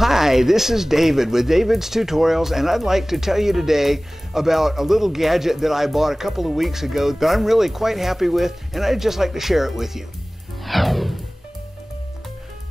Hi, this is David with David's Tutorials and I'd like to tell you today about a little gadget that I bought a couple of weeks ago that I'm really quite happy with and I'd just like to share it with you.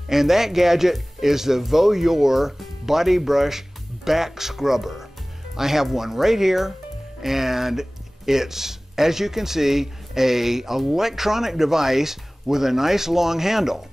And that gadget is the Voyor Body Brush Back Scrubber. I have one right here and it's, as you can see, a electronic device with a nice long handle.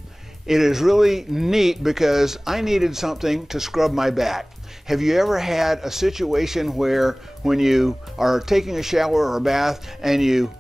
It is really neat because I needed something to scrub my back. Have you ever had a situation where when you are taking a shower or a bath and you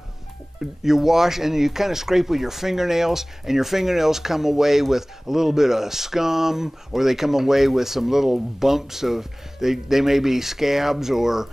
you wash and you kind of scrape with your fingernails and your fingernails come away with a little bit of scum or they come away with some little bumps of they, they may be scabs or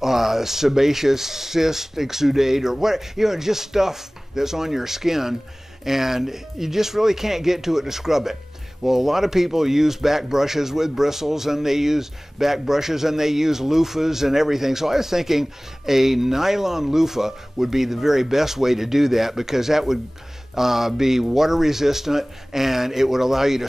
uh, sebaceous cyst exudate or what you know just stuff that's on your skin and you just really can't get to it to scrub it. Well, a lot of people use back brushes with bristles and they use back brushes and they use loofahs and everything. So I was thinking a nylon loofah would be the very best way to do that because that would uh, be water resistant and it would allow you to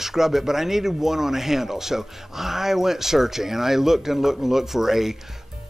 scrub it. But I needed one on a handle. So I went searching and I looked and looked and looked for a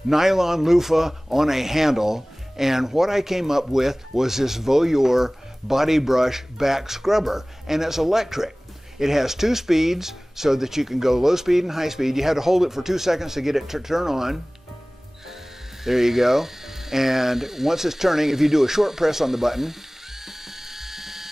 nylon loofah on a handle. And what I came up with was this Voyor body brush back scrubber and it's electric. It has two speeds so that you can go low speed and high speed. You have to hold it for two seconds to get it to turn on. There you go. And once it's turning, if you do a short press on the button,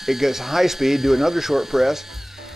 it goes high speed, do another short press,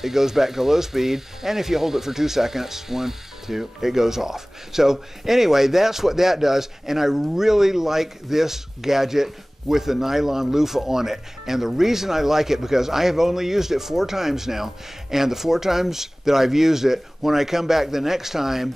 it goes back to low speed, and if you hold it for two seconds, one, two, it goes off. So anyway, that's what that does, and I really like this gadget with the nylon loofah on it. And the reason I like it because I have only used it four times now. And the four times that I've used it, when I come back the next time,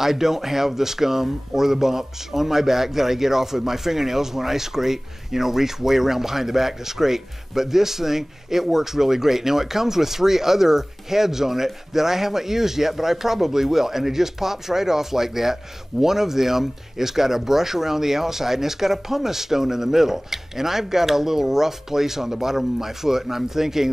I don't have the scum or the bumps on my back that I get off with my fingernails when I scrape, you know, reach way around behind the back to scrape. But this thing, it works really great. Now it comes with three other heads on it that I haven't used yet, but I probably will. And it just pops right off like that. One of them is got a brush around the outside and it's got a pumice stone in the middle. And I've got a little rough place on the bottom of my foot and I'm thinking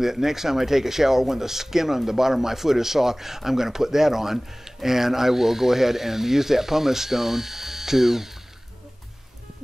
that next time I take a shower when the skin on the bottom of my foot is soft, I'm going to put that on and I will go ahead and use that pumice stone to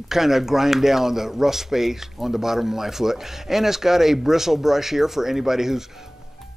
kind of grind down the rough space on the bottom of my foot. And it's got a bristle brush here for anybody who's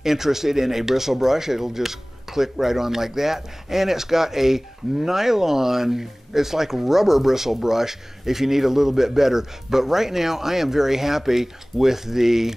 interested in a bristle brush. It'll just click right on like that. And it's got a nylon, it's like rubber bristle brush if you need a little bit better. But right now I am very happy with the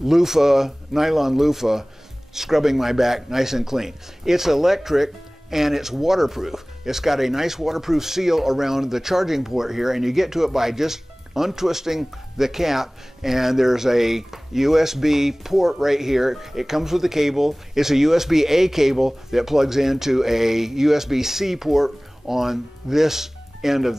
loofah, nylon loofah, scrubbing my back nice and clean. It's electric and it's waterproof. It's got a nice waterproof seal around the charging port here and you get to it by just untwisting the cap and there's a USB port right here. It comes with a cable. It's a USB-A cable that plugs into a USB-C port on this end of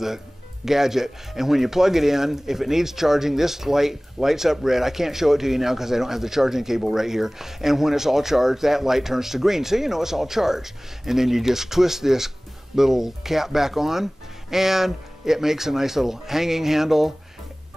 the gadget. And when you plug it in if it needs charging this light lights up red. I can't show it to you now because I don't have the charging cable right here. And when it's all charged that light turns to green. So you know it's all charged. And then you just twist this little cap back on and it makes a nice little hanging handle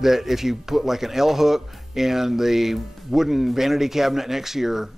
that if you put like an L hook in the wooden vanity cabinet next to your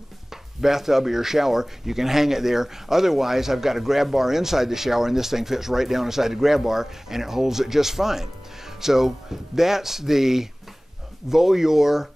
bathtub or your shower, you can hang it there. Otherwise, I've got a grab bar inside the shower and this thing fits right down inside the grab bar and it holds it just fine. So that's the Voyor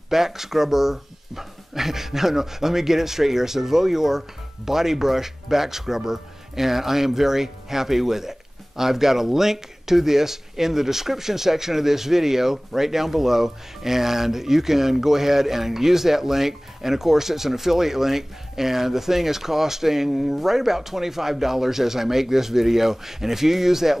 back scrubber. no, no, let me get it straight here. It's a Voyor body brush back scrubber and I am very happy with it. I've got a link to this in the description section of this video right down below and you can go ahead and use that link. And of course it's an affiliate link and the thing is costing right about $25 as I make this video. And if you use that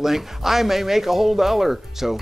link I may make a whole dollar. So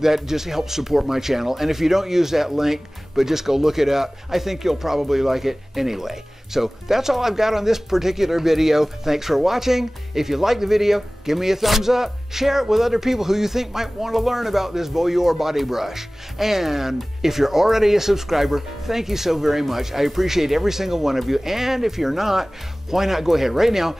that just helps support my channel and if you don't use that link but just go look it up I think you'll probably like it anyway. So that's all I've got on this particular video. Thanks for watching. If you like the video, give me a thumbs up. Share it with other people who you think might want to learn about this Voyor body brush. And if you're already a subscriber, thank you so very much. I appreciate every single one of you. And if you're not, why not go ahead right now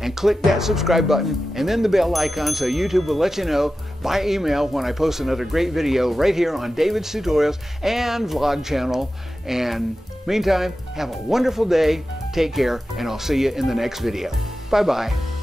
and click that subscribe button and then the bell icon so YouTube will let you know by email when I post another great video right here on David's Tutorials and Vlog channel. And Meantime, have a wonderful day, take care, and I'll see you in the next video. Bye-bye.